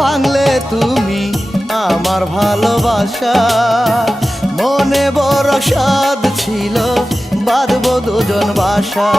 ভাঙলে তুমি আমার ভালোবাসা। মনে বড় স্বাদ ছিল, বাঁধব দুজন বাসা।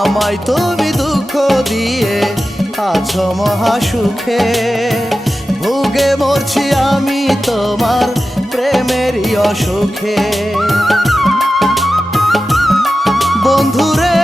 আমায় তুমি দুঃখ দিয়ে আছো মহাসুখে ভুগে মরছি আমি তোমার প্রেমেরই অসুখে। বন্ধুরে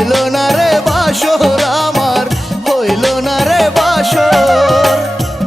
হইল না রে বাসর আমার, হইল না রে বাসর।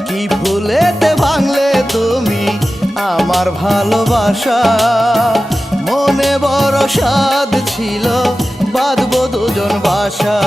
কি ভুলেতে ভাঙলে তুমি আমার ভালোবাসা? মনে বড় স্বাদ ছিল, বাঁধব দুজন বাসা।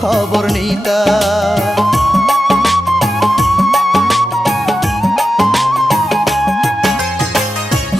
খবর নিতা।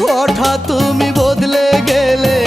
হঠাৎ তুমি বদলে গেলে,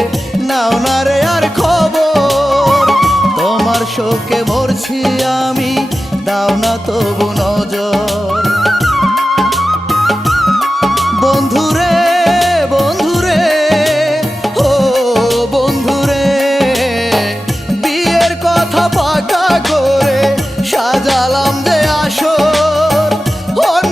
নাও না রে আর খবর। তোমার শোকে মরছি আমি, দাও না তবু নজর।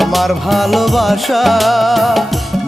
আমার ভালোবাসা।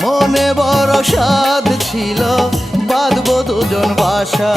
মনে বড় সাদ ছিল বাঁধব দুজন বাসা।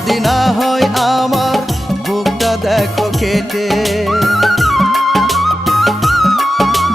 বিশ্বাস যদি না হয় আমার বুকটা দেখো কেটে।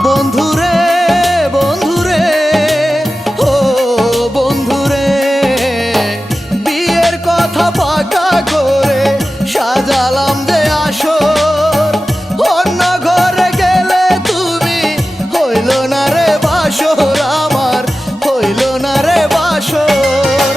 বন্ধুরে বন্ধুরে, ও বন্ধুরে, বিয়ের কথা পাকা করে সাজালাম যে আসর। অন্য ঘরে গেলে তুমি হইল না রে বাসর, আমার হইল না রে বাসর।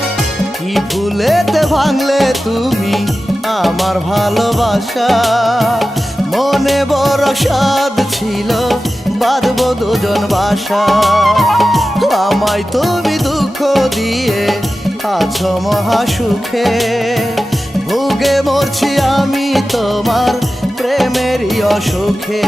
কি ভুলেতে ভাঙলে তুমি আমার ভালোবাসা। মনে বড় স্বাদ ছিল, বাঁধব দুজন বাসা। আমায় তুমি দুঃখ দিয়ে আছো মহাসুখে ভুগে মরছি আমি তোমার প্রেমেরই অসুখে।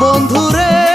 বন্ধুরে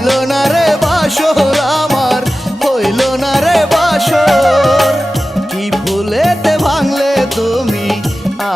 হইল না রে বাসর আমার, হইল না রে বাসর। কি ভুলেতে ভাঙলে তুমি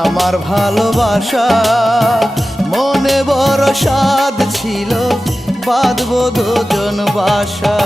আমার ভালোবাসা? মনে বড় স্বাদ ছিল, বাঁধব দুজন বাসা।